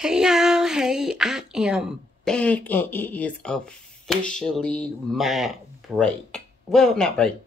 Hey y'all, hey, I am back and it is officially my break. Well, not break,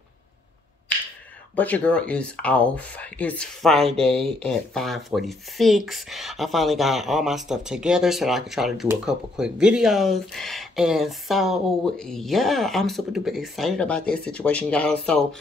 but your girl is off. It's Friday at 5.46. I finally got all my stuff together so that I can try to do a couple quick videos. And so, yeah, I'm super duper excited about this situation, y'all. So,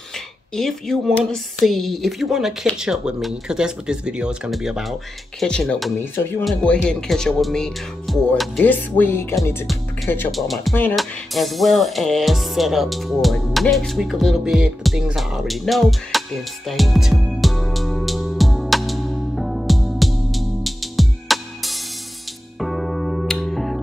if you want to see, if you want to catch up with me, because that's what this video is going to be about, catching up with me. So if you want to go ahead and catch up with me for this week, I need to catch up on my planner as well as set up for next week a little bit, the things I already know, then stay tuned.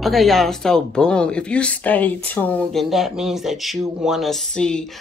Okay, y'all, so boom. If you stay tuned, then that means that you want to see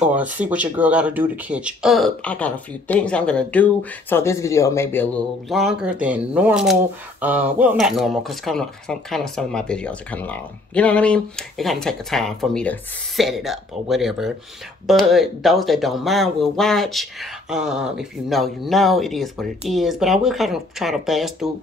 or see what your girl got to do to catch up. I got a few things I'm going to do. So this video may be a little longer than normal. Uh, well, not normal because kind of some, kind of some of my videos are kind of long. You know what I mean? It kind of take a time for me to set it up or whatever. But those that don't mind will watch. Um, if you know, you know. It is what it is. But I will kind of try to fast through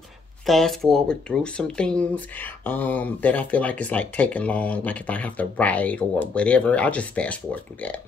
fast forward through some things um, that I feel like is like taking long. Like if I have to write or whatever, I'll just fast forward through that.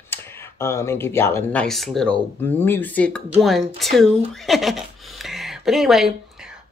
Um, and give y'all a nice little music one, two. but anyway,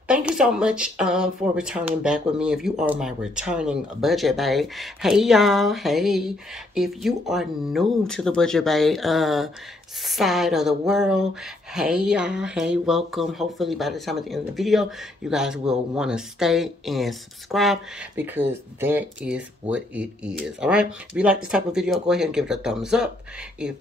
Thank you so much uh, for returning back with me. If you are my returning budget bay, hey y'all, hey. If you are new to the budget bay, uh, side of the world, hey y'all, hey, welcome. Hopefully by the time at the end of the video, you guys will want to stay and subscribe because that is what it is. All right. If you like this type of video, go ahead and give it a thumbs up. If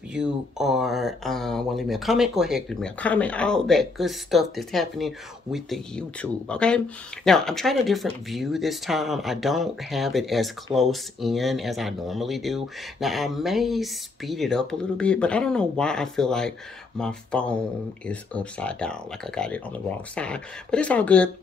you are uh, want to leave me a comment, go ahead and leave me a comment. All that good stuff that's happening with the YouTube, okay? Now, I'm trying a different view this time. I don't have it as close in as I normally do. Now, I may speed it up a little bit, but I don't know why I feel like my phone is upside down, like I got it on the wrong side. But it's all good.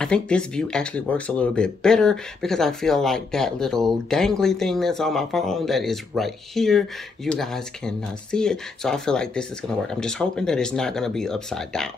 I think this view actually works a little bit better because I feel like that little dangly thing that's on my phone that is right here, you guys cannot see it. So I feel like this is going to work. I'm just hoping that it's not going to be upside down.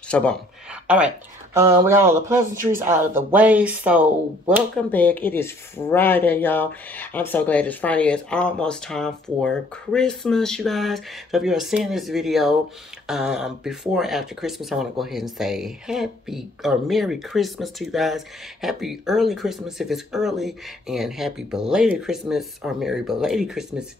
So boom. All right. Um, we got all the pleasantries out of the way. So welcome back. It is Friday, y'all. I'm so glad it's Friday. It's almost time for Christmas, you guys. So if you're seeing this video um, before after Christmas, I want to go ahead and say happy or Merry Christmas to you guys. Happy early Christmas if it's early. And happy belated Christmas or Merry belated Christmas.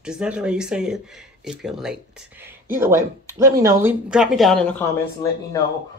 Is that the way you say it? If you're late. Either way, let me know. Leave, drop me down in the comments and let me know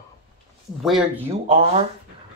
where you are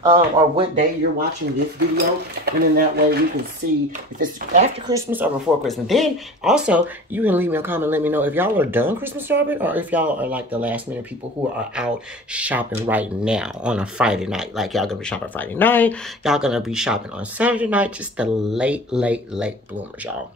um, or what day you're watching this video. And then that way you can see if it's after Christmas or before Christmas. Then also, you can leave me a comment let me know if y'all are done Christmas shopping or if y'all are like the last minute people who are out shopping right now on a Friday night. Like y'all gonna be shopping Friday night. Y'all gonna be shopping on Saturday night. Just the late, late, late bloomers, y'all.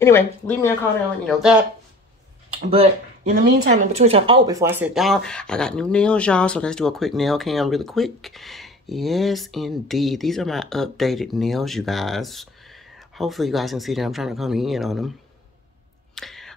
Anyway, leave me a comment let me know that. But in the meantime, in between time, oh, before I sit down, I got new nails, y'all. So let's do a quick nail cam really quick. Yes, indeed. These are my updated nails, you guys. Hopefully you guys can see that I'm trying to come in on them.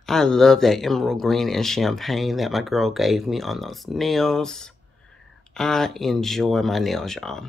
I love that emerald green and champagne that my girl gave me on those nails. I enjoy my nails, y'all.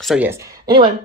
So, yes. Anyway,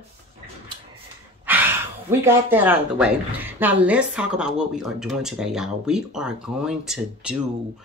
we got that out of the way. Now let's talk about what we are doing today, y'all. We are going to do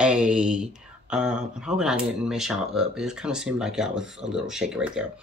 a um, I'm hoping I didn't mess y'all up. It kind of seemed like y'all was a little shaky right there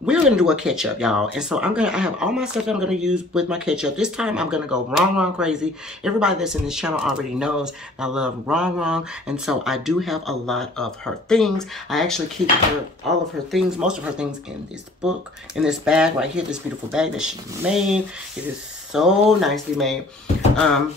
we're gonna do a ketchup y'all. And so i'm gonna i have all my stuff i'm gonna use with my ketchup. This time i'm gonna go Rong Rong crazy. Everybody that's in this channel already knows i love Rong Rong. And so i do have a lot of her things. I actually keep her all of her things most of her things in this book in this bag right here this beautiful bag that she made. It is so nicely made. Um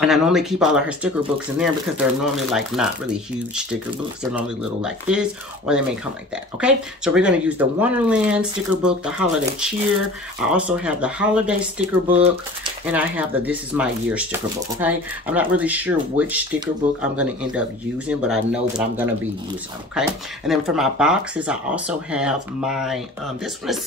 and I normally keep all of her sticker books in there because they're normally like not really huge sticker books. They're normally little like this or they may come like that, okay? So we're going to use the Wonderland sticker book, the Holiday Cheer. I also have the Holiday sticker book and I have the This Is My Year sticker book, okay? I'm not really sure which sticker book I'm going to end up using, but I know that I'm going to be using them, okay? And then for my boxes, I also have my, um, this one is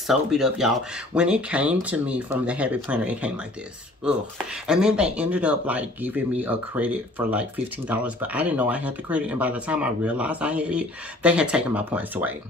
so beat up, y'all. When it came to me from the Happy Planner, it came like this. Ugh. And then they ended up like giving me a credit for like $15, but I didn't know I had the credit. And by the time I realized I had it, they had taken my points away.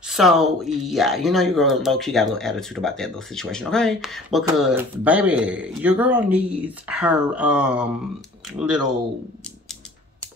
So, yeah, you know your girl low-key got a little attitude about that little situation, okay? Because, baby, your girl needs her, um, little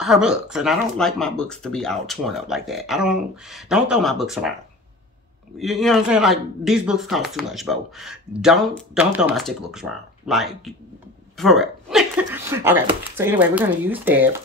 her books and I don't like my books to be all torn up like that. I don't don't throw my books around. You, you know what I'm saying? Like these books cost too much, bro. Don't don't throw my stick books around. Like for real. okay, so anyway, we're gonna use that.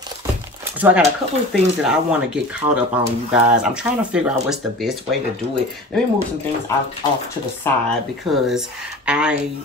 So I got a couple of things that I want to get caught up on, you guys. I'm trying to figure out what's the best way to do it. Let me move some things out, off to the side because I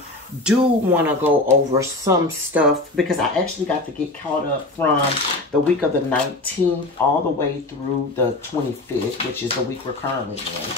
do want to go over some stuff because I actually got to get caught up from the week of the 19th all the way through the 25th, which is the week we're currently in.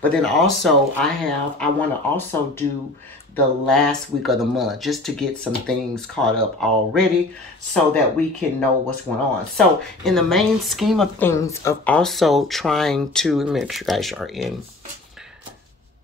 But then also I have, I want to also do the last week of the month just to get some things caught up already so that we can know what's going on. So in the main scheme of things of also trying to make sure you guys are in,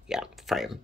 yeah, frame.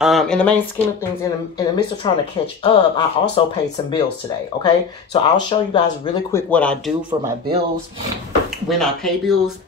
Um, in the main scheme of things, in the, in the midst of trying to catch up, I also paid some bills today, okay? So I'll show you guys really quick what I do for my bills when I pay bills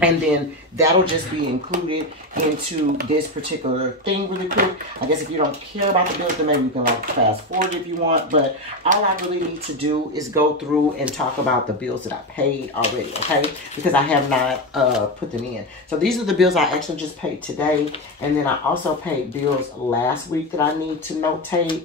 and then that'll just be included into this particular thing really quick. I guess if you don't care about the bills, then maybe you can like fast forward if you want. But all I really need to do is go through and talk about the bills that I paid already, okay? Because I have not uh, put them in. So these are the bills I actually just paid today. And then I also paid bills last week that I need to notate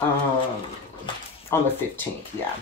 um, on the 15th, yeah,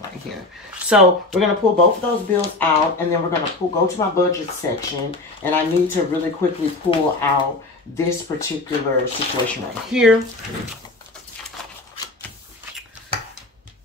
right here. So we're going to pull both of those bills out and then we're going to pull, go to my budget section and I need to really quickly pull out this particular situation right here.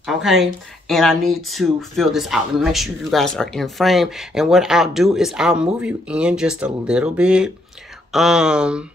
Okay, and I need to fill this out. Let me make sure you guys are in frame. And what I'll do is I'll move you in just a little bit um,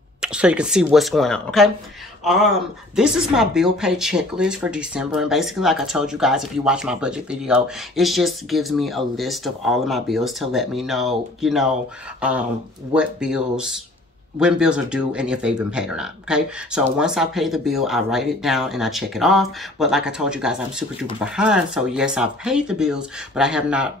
so you can see what's going on, okay? Um, this is my bill pay checklist for December. And basically, like I told you guys, if you watch my budget video, it just gives me a list of all of my bills to let me know, you know, um, what bills when bills are due and if they've been paid or not. Okay. So once I pay the bill, I write it down and I check it off. But like I told you guys, I'm super duper behind. So yes, I've paid the bills, but I have not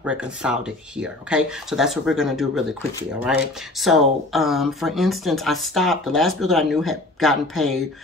reconciled it here. Okay. So that's what we're going to do really quickly. All right. So, um, for instance, I stopped the last bill that I knew had gotten paid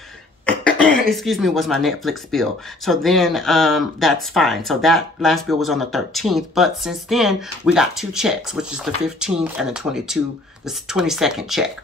excuse me, was my Netflix bill. So then um, that's fine. So that last bill was on the 13th. But since then, we got two checks, which is the 15th and the 22, the 22nd check.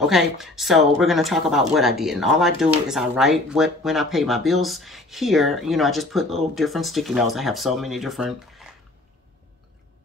Okay, so we're going to talk about what I did. And all I do is I write what when I pay my bills here. You know, I just put little different sticky notes. I have so many different,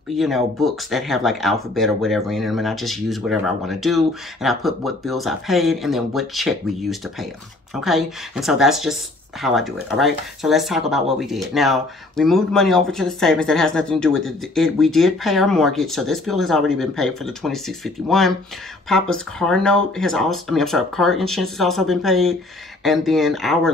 you know, books that have like alphabet or whatever in them. And I just use whatever I want to do. And I put what bills I paid and then what check we used to pay them. Okay, and so that's just how I do it, all right? So let's talk about what we did. Now, we moved money over to the savings. That has nothing to do with it. it we did pay our mortgage, so this bill has already been paid for the 2651. Papa's car note has also, I mean, I'm sorry, car insurance has also been paid. And then our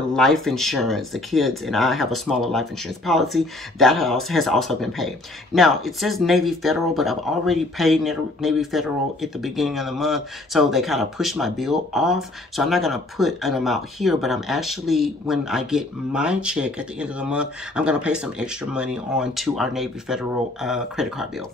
life insurance, the kids and I have a smaller life insurance policy that has, also been paid. Now, it says Navy Federal, but I've already paid Navy Federal at the beginning of the month. So they kind of pushed my bill off. So I'm not going to put an amount here, but I'm actually, when I get my check at the end of the month, I'm going to pay some extra money on to our Navy Federal uh, credit card bill.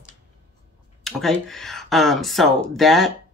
Okay, um, so that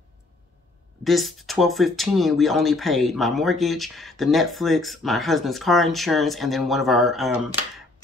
this 1215 we only paid my mortgage the netflix my husband's car insurance and then one of our um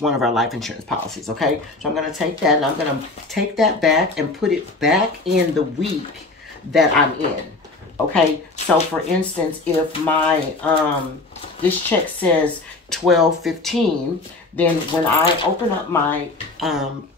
one of our life insurance policies okay? So i'm going to take that and i'm going to take that back and put it back in the week that i'm in okay? So for instance if my um this check says 1215 then when i open up my um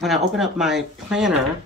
when i open up my planner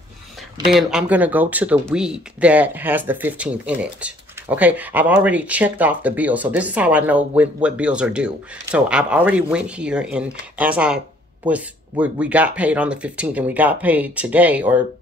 then I'm going to go to the week that has the 15th in it. Okay, I've already checked off the bill. So this is how I know when, what bills are due. So I've already went here and as I was, we, we got paid on the 15th and we got paid today or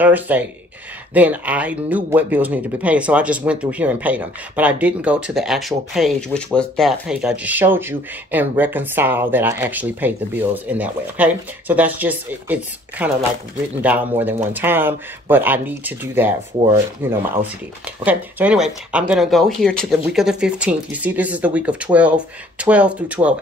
Thursday then I knew what bills needed to be paid. So I just went through here and paid them. But I didn't go to the actual page, which was that page I just showed you, and reconcile that I actually paid the bills in that way, okay? So that's just, it's kind of like written down more than one time, but I need to do that for, you know, my OCD. Okay, so anyway, I'm going to go here to the week of the 15th. You see, this is the week of 12, 12 through 12,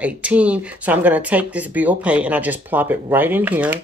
18. So I'm going to take this bill pay and I just plop it right in here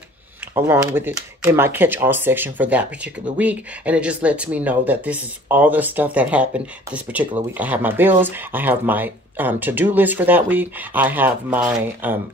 along with it in my catch-all section for that particular week. And it just lets me know that this is all the stuff that happened this particular week. I have my bills. I have my um, to-do list for that week. I have my um,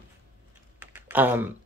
um,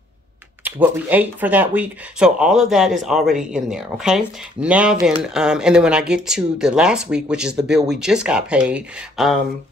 what we ate for that week. So all of that is already in there, okay? Now then, um, and then when I get to the last week, which is the bill we just got paid, um,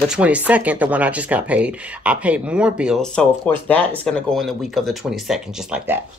the 22nd, the one I just got paid, I paid more bills. So, of course, that is going to go in the week of the 22nd, just like that.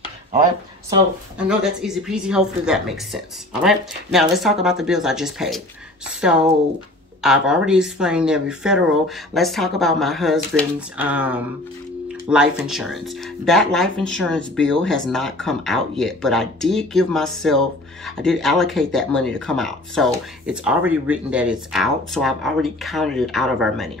All right. So, I know that's easy peasy. Hopefully, that makes sense. All right. Now, let's talk about the bills I just paid. So, I've already explained Navy Federal. Let's talk about my husband's um, life insurance. That life insurance bill has not come out yet, but I did give myself, I did allocate that money to come out. So it's already written that it's out. So I've already counted it out of our money.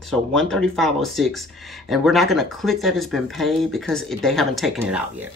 So 135.06, and we're not going to click that it's been paid because it, they haven't taken it out yet.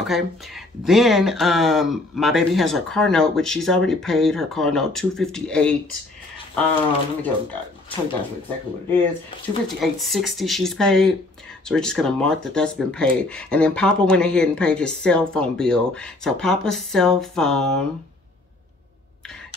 Okay. Then um, my baby has her car note, which she's already paid her car note 258. Um, let me guys, tell you guys exactly what it is. 258.60 she's paid. So we're just going to mark that that's been paid. And then Papa went ahead and paid his cell phone bill. So Papa's cell phone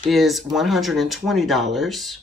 is $120.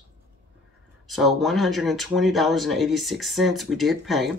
So $120.86 we did pay.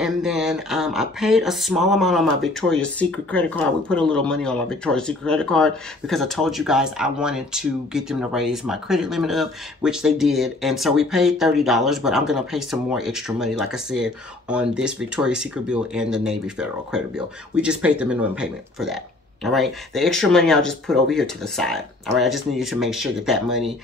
And then um, I paid a small amount on my Victoria's Secret credit card. We put a little money on my Victoria's Secret credit card because I told you guys I wanted to get them to raise my credit limit up, which they did. And so we paid $30, but I'm going to pay some more extra money, like I said, on this Victoria's Secret bill and the Navy Federal credit bill. We just paid the minimum payment for that. All right. The extra money I'll just put over here to the side. All right. I just needed to make sure that that money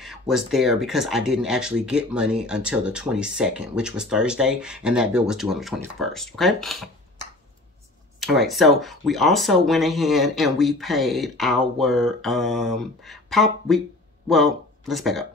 was there because I didn't actually get money until the 22nd, which was Thursday. And that bill was due on the 21st. Okay. All right. So we also went ahead and we paid our um, pop. We, well, let's back up.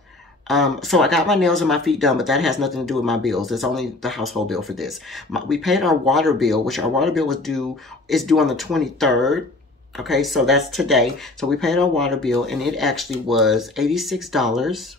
Um, so I got my nails and my feet done, but that has nothing to do with my bills. It's only the household bill for this. My, we paid our water bill, which our water bill was due, is due on the 23rd. Okay, so that's today. So we paid our water bill and it actually was $86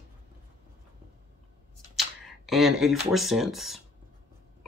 and 84 cents.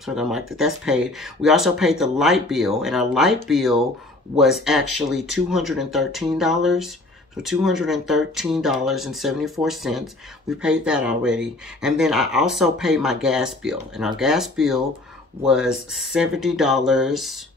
So I'm like, that that's paid. We also paid the light bill and our light bill was actually $213. So $213.74. We paid that already. And then I also paid my gas bill and our gas bill was $70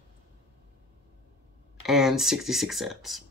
and 66 cents.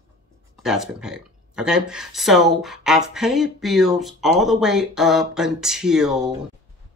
That's been paid. Okay, so I've paid bills all the way up until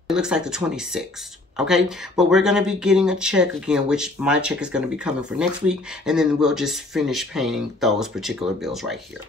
it looks like the 26th. Okay, but we're going to be getting a check again, which my check is going to be coming for next week. And then we'll just finish paying those particular bills right here.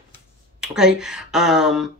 Okay, um,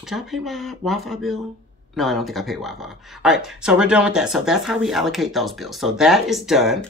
did I pay my Wi-Fi bill? No, I don't think I paid Wi-Fi. All right, so we're done with that. So that's how we allocate those bills. So that is done.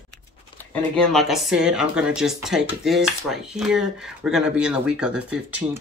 And again, like I said, I'm going to just take this right here. We're going to be in the week of the 15th.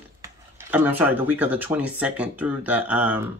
I mean, I'm sorry, the week of the 22nd through the, um,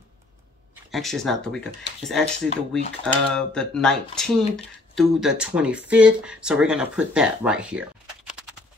actually it's not the week of, it's actually the week of the 19th through the 25th. So we're going to put that right here.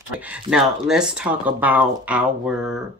Right. Now, let's talk about our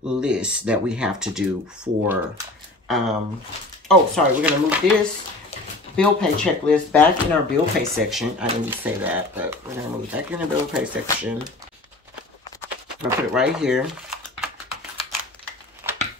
list that we have to do for, um, oh, sorry, we're going to move this bill pay checklist back in our bill pay section. I didn't say that, but we're going to move back in the bill pay section. I'm going to put it right here.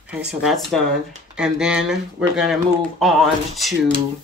Okay, so that's done. And then we're going to move on to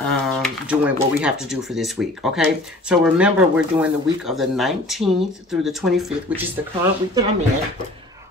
um, doing what we have to do for this week, okay? So remember, we're doing the week of the 19th through the 25th, which is the current week that I'm in,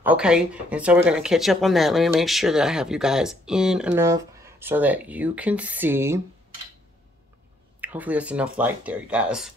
okay? And so we're going to catch up on that. Let me make sure that I have you guys in enough so that you can see. Hopefully there's enough light there, you guys.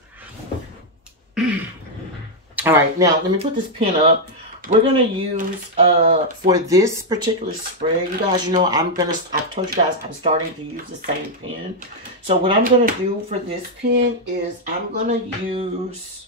All right, now let me put this pin up. We're gonna use, uh, for this particular spread, you guys, you know, I'm gonna, I've told you guys I'm starting to use the same pin. So what I'm gonna do for this pin is I'm gonna use,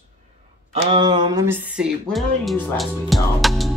um, let me see, what did I use last week, y'all?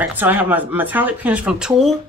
Right, so I have my metallic pins from TUL.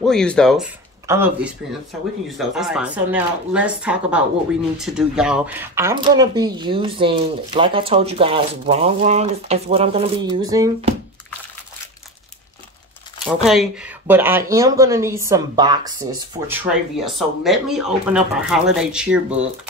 We'll use those. I love these pins, so we can use those. That's right, fine. So now let's talk about what we need to do, y'all. I'm going to be using, like I told you guys, Rong Rong is, is what I'm going to be using. Okay, but I am going to need some boxes for Travia. So let me open up our holiday cheer book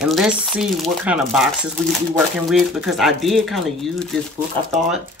and let's see what kind of boxes we be working with because I did kind of use this book, I thought,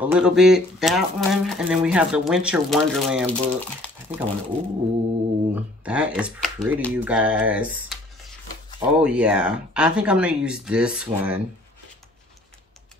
a little bit. That one. And then we have the Winter Wonderland book. I think I want to, ooh, that is pretty, you guys. Oh, yeah. I think I'm going to use this one.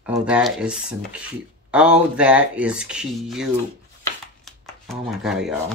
Oh, that is some cute. Oh, that is cute. Oh my God, y'all.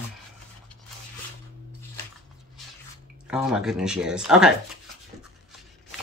Oh my goodness, yes. Okay.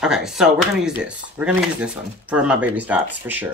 Okay, so we're gonna use this. We're gonna use this one for my baby stops for sure.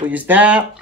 We'll use that.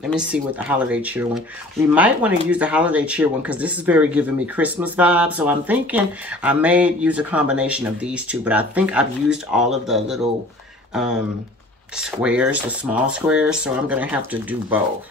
Let me see what the holiday cheer one. We might want to use the holiday cheer one because this is very giving me Christmas vibes. So I'm thinking I may use a combination of these two, but I think I've used all of the little um, squares, the small squares. So I'm going to have to do both.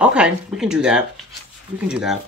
Okay, we can do that. We can do that.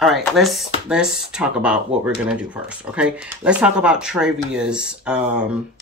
All right, let's let's talk about what we're gonna do first. Okay, let's talk about Travia's um,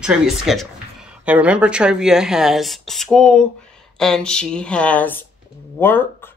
Travia's schedule. Okay, remember Travia has school and she has work.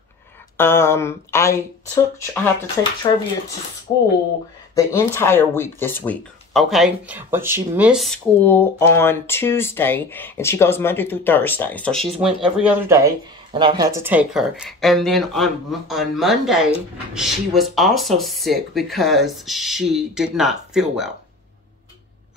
Um, I took I have to take Travia to school the entire week this week okay? But she missed school on Tuesday, and she goes Monday through Thursday. So she's went every other day, and I've had to take her. And then on on Monday, she was also sick because she did not feel well.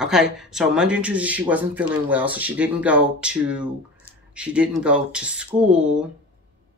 Okay, so Monday and Tuesday she wasn't feeling well, so she didn't go to she didn't go to school.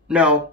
No,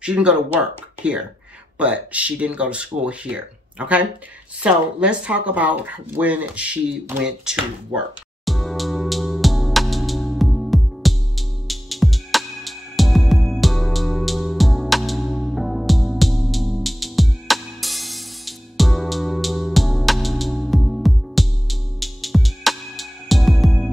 she didn't go to work here, but she didn't go to school here. Okay, so let's talk about when she went to work.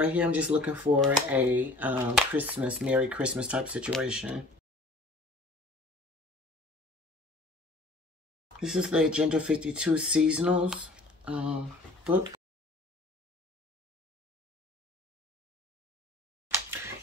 Right here. I'm just looking for a um, Christmas, Merry Christmas type situation. This is the Agenda 52 Seasonals um, book.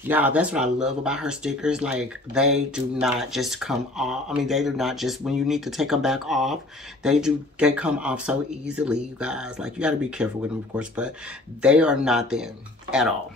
Y'all, that's what I love about her stickers. Like, they do not just come off. I mean, they do not just, when you need to take them back off, they do, they come off so easily, you guys. Like, you got to be careful with them, of course, but they are not thin at all.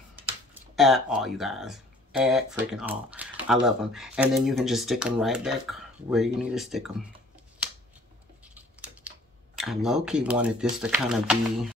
At all, you guys. At freaking all. I love them. And then you can just stick them right back where you need to stick them. I low-key wanted this to kind of be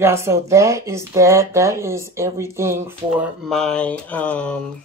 guys, so that is that. That is everything for my, um,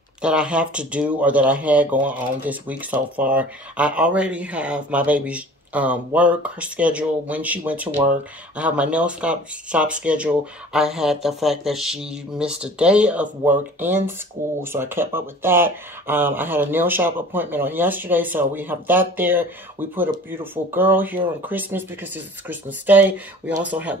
that I have to do or that I had going on this week so far. I already have my baby's um, work, her schedule, when she went to work. I have my nail shop, shop schedule. I had the fact that she missed a day of work and school, so I kept up with that. Um, I had a nail shop appointment on yesterday, so we have that there. We put a beautiful girl here on Christmas because this is Christmas Day. We also have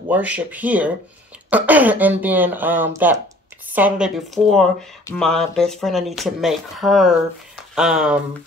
worship here. and then um, that Saturday before, my best friend, I need to make her... Um,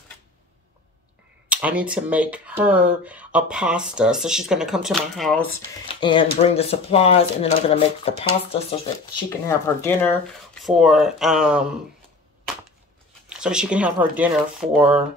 I need to make her a pasta. So she's going to come to my house and bring the supplies. And then I'm going to make the pasta so that she can have her dinner for, um, so she can have her dinner for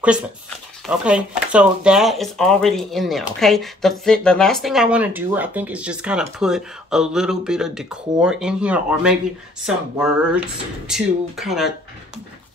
Christmas. Okay, so that is already in there. Okay, the the last thing I want to do, I think, is just kind of put a little bit of decor in here, or maybe some words to kind of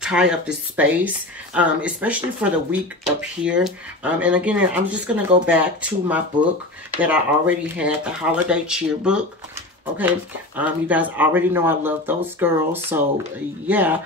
tie up the space, um, especially for the week up here. Um, and again, I'm just going to go back to my book that I already had, the Holiday Cheer book. Okay, um, you guys already know I love those girls. So, yeah,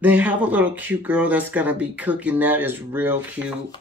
they have a little cute girl that's going to be cooking. That is real cute.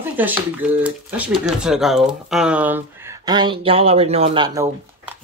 Think that should be good. That should be good to go. Um, I y'all already know I'm not no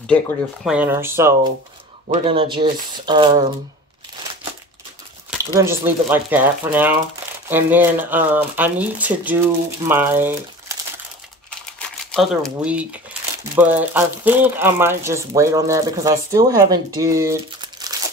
decorative planner, so we're gonna just um, we're gonna just leave it like that for now. And then um, I need to do my other week, but I think I might just wait on that because I still haven't did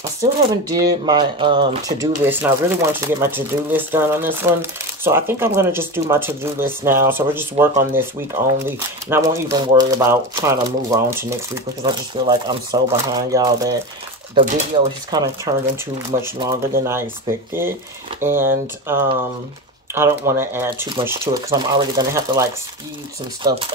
I still haven't did my um, to-do list, and I really want to get my to-do list done on this one. So I think I'm going to just do my to-do list now. So we'll just work on this week only. And I won't even worry about trying to move on to next week because I just feel like I'm so behind y'all that the video has kind of turned into much longer than I expected. And um, I don't want to add too much to it because I'm already going to have to like speed some stuff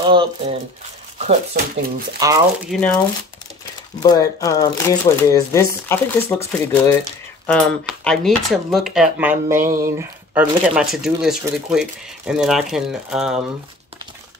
up and cut some things out, you know. But um, it is what it is. This I think this looks pretty good. Um, I need to look at my main or look at my to-do list really quick, and then I can um,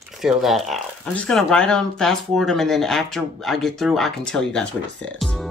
fill that out. I'm just going to write them, fast forward them, and then after I get through, I can tell you guys what it says.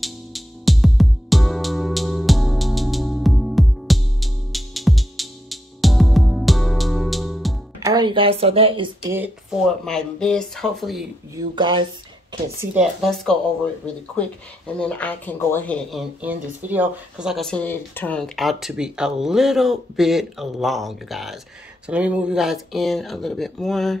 So that is it for my list hopefully you guys can see that let's go over it really quick and then i can go ahead and end this video because like i said it turned out to be a little bit long you guys so let me move you guys in a little bit more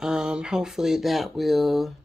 um hopefully that will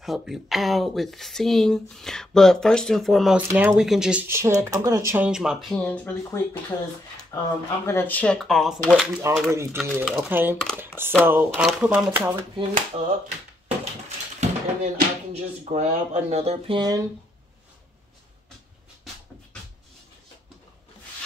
help you out with seeing. But first and foremost, now we can just check. I'm going to change my pens really quick because um, I'm going to check off what we already did, okay? So I'll put my metallic pen up. And then I can just grab another pen.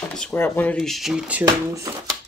Let's grab one of these G2s.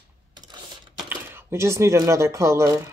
We just need another color.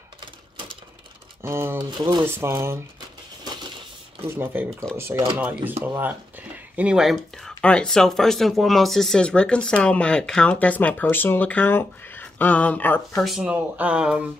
Um, blue is fine. Blue's my favorite color, so y'all know I use it a lot. Anyway, all right, so first and foremost, it says reconcile my account. That's my personal account. Um, our personal, um,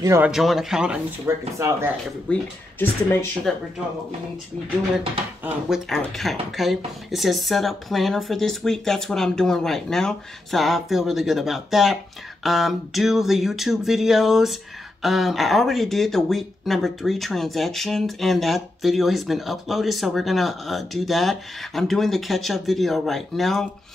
you know, our joint account. I need to reconcile that every week just to make sure that we're doing what we need to be doing um, with our account, okay? It says set up planner for this week. That's what I'm doing right now. So I feel really good about that. Um, do the YouTube videos. Um, I already did the week number three transactions and that video has been uploaded. So we're going to uh, do that. I'm doing the catch up video right now.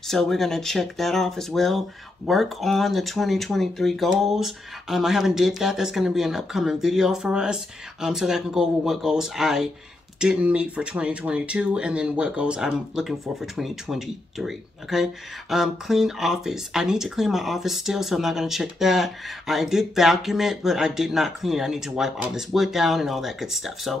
So we're going to check that off as well. Work on the 2023 goals. Um, I haven't did that. That's going to be an upcoming video for us. Um, so that I can go over what goals I didn't meet for 2022 and then what goals I'm looking for for 2023. Okay. Um, clean office. I need to clean my office still, so I'm not going to check that. I did vacuum it, but I did not clean it. I need to wipe all this wood down and all that good stuff. So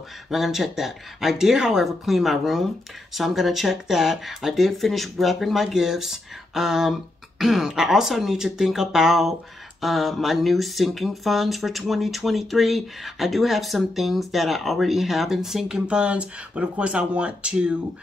I'm not going to check that. I did, however, clean my room. So I'm going to check that. I did finish wrapping my gifts. Um, I also need to think about uh, my new sinking funds for 2023. I do have some things that I already have in sinking funds, but of course I want to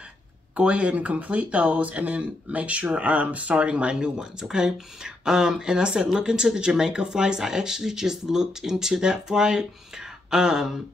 go ahead and complete those and then make sure I'm starting my new ones, okay? Um, and I said, look into the Jamaica flights. I actually just looked into that flight. Um,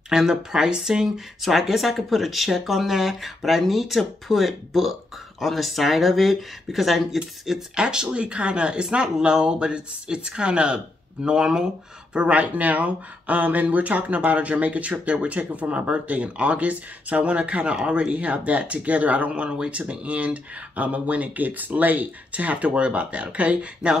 and the pricing. So I guess I could put a check on that, but I need to put book on the side of it because I it's it's actually kind of it's not low, but it's it's kind of normal for right now. Um, and we're talking about a Jamaica trip that we're taking for my birthday in August. So I want to kind of already have that together. I don't want to wait till the end um, when it gets late to have to worry about that. Okay. Now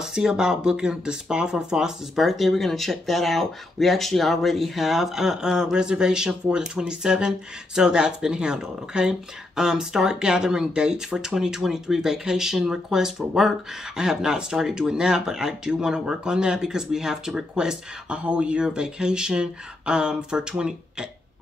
see about booking the spa for Foster's birthday. We're going to check that out. We actually already have a, a reservation for the 27th. So that's been handled. Okay. Um, start gathering dates for 2023 vacation requests for work. I have not started doing that, but I do want to work on that because we have to request a whole year vacation um, for 20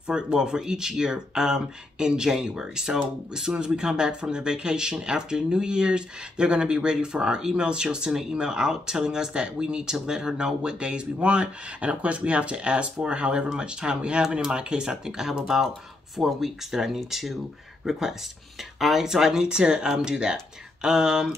for well for each year um, in January. So as soon as we come back from the vacation after New Year's, they're going to be ready for our emails. She'll send an email out telling us that we need to let her know what days we want, and of course we have to ask for however much time we have. And in my case, I think I have about four weeks that I need to request. All right, so I need to um, do that. Um,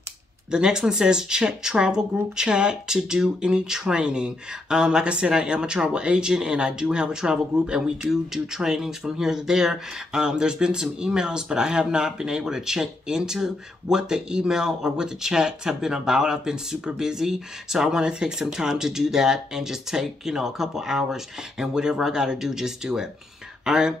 the next one says check travel group chat to do any training. Um, like I said, I am a travel agent and I do have a travel group and we do do trainings from here to there. Um, there's been some emails, but I have not been able to check into what the email or what the chats have been about. I've been super busy. So I want to take some time to do that and just take, you know, a couple hours and whatever I got to do, just do it. All right,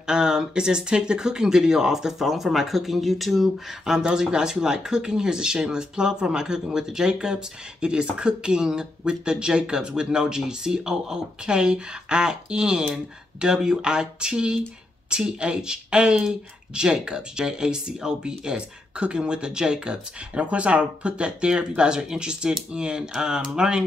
um, it says take the cooking video off the phone for my cooking YouTube. Um, those of you guys who like cooking, here's a shameless plug for my cooking with the Jacobs. It is cooking with the Jacobs with no G, C O O K I N W I T T H A Jacobs, J A C O B S cooking with the Jacobs. And of course, I'll put that there if you guys are interested in um, learning.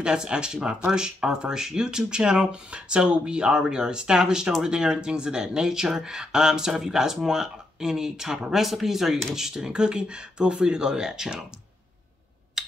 That's actually my first, our first YouTube channel. So we already are established over there and things of that nature. Um, so if you guys want any type of recipes or you're interested in cooking, feel free to go to that channel.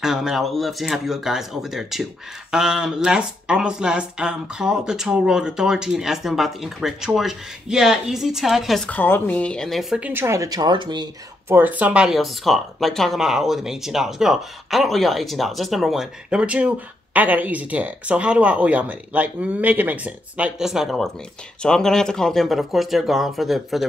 Um, and I would love to have you guys over there too. Um, last, almost last, um, called the toll road authority and asked them about the incorrect charge. Yeah, EZ TAG has called me and they freaking tried to charge me for somebody else's car. Like talking about I owe them $18. Girl, I don't owe y'all $18. That's number one. Number two, I got an EZ TAG. So how do I owe y'all money? Like, make it make sense. Like, that's not gonna work for me. So I'm gonna have to call them, but of course they're gone for the for their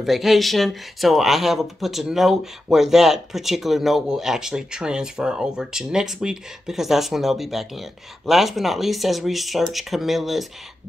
vacation. So I have a put a note where that particular note will actually transfer over to next week because that's when they'll be back in. Last but not least, says research Camilla's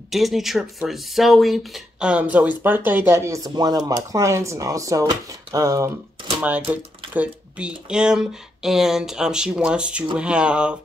Disney trip for Zoe. Um, Zoe's birthday. That is one of my clients and also um, my good good BM, and um, she wants to have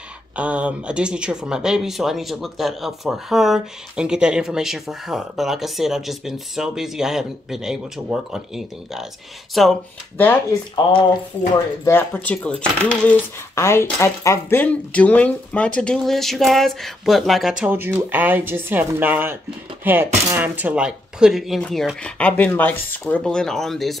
um, a Disney trip for my baby, so I need to look that up for her and get that information for her. But like I said, I've just been so busy, I haven't been able to work on anything, guys. So that is all for that particular to-do list. I, I, I've been doing my to-do list, you guys, but like I told you, I just have not had time to like put it in here. I've been like scribbling on this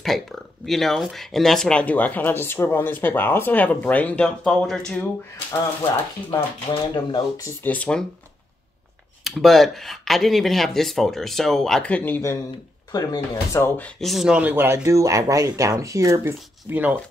paper, you know, and that's what I do. I kind of just scribble on this paper. I also have a brain dump folder too, um, where I keep my random notes. It's this one. But I didn't even have this folder, so I couldn't even put them in there. So this is normally what I do. I write it down here, you know,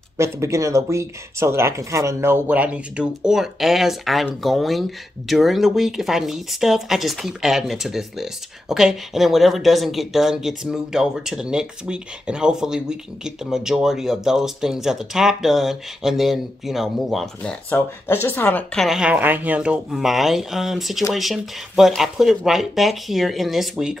at the beginning of the week so that I can kind of know what I need to do. Or as I'm going during the week, if I need stuff, I just keep adding it to this list. Okay. And then whatever doesn't get done gets moved over to the next week. And hopefully we can get the majority of those things at the top done and then, you know, move on from that. So that's just how kind of how I handle my um, situation. But I put it right back here in this week.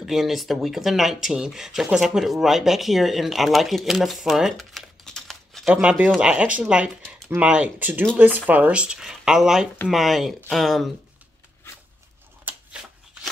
Again, it's the week of the 19th. So of course I put it right back here and I like it in the front of my bills. I actually like my to-do list first. I like my um,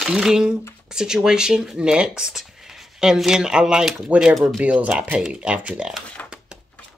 eating situation next. And then I like whatever bills I paid after that.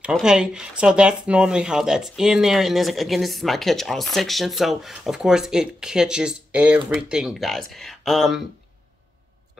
Okay, so that's normally how that's in there. And then again, this is my catch-all section. So, of course, it catches everything, guys. Um,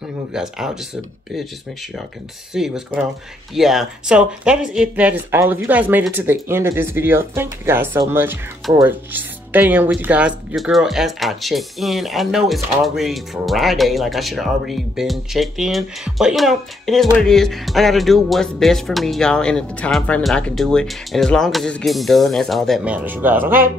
let me move you guys out just a bit, just make sure y'all can see what's going on. Yeah, so that is it. That is all. If you guys made it to the end of this video, thank you guys so much for staying with you guys, your girl, as I check in. I know it's already Friday, like I should have already been checked in, but you know, it is what it is. I got to do what's best for me, y'all, and at the time frame that I can do it. And as long as it's getting done, that's all that matters, you guys, okay?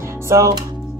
So,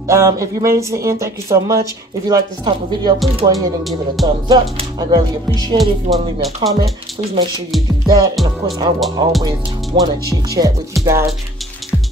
Um, if you made it to the end, thank you so much. If you like this type of video, please go ahead and give it a thumbs up. I greatly appreciate it. If you want to leave me a comment, please make sure you do that. And of course, I will always want to chit chat with you guys.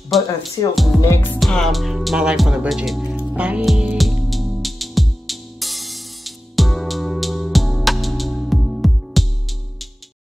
But until next time, my life on a budget. Bye.